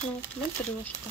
Ну, матрешка.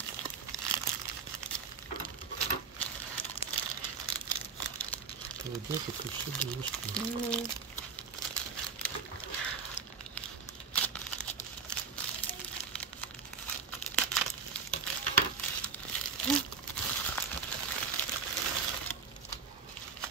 Ладошек и все ложки. Ну.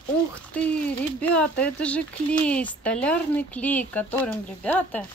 Ух ты, ребята, это же клей, столярный клей, которым ребята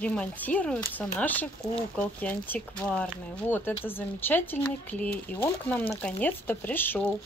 ремонтируются наши куколки антикварные. Вот, это замечательный клей, и он к нам наконец-то пришел.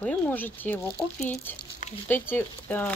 Вы можете его купить. Вот эти э,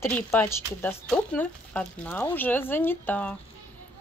три пачки доступны, одна уже занята.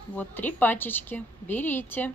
Вот три пачечки, берите.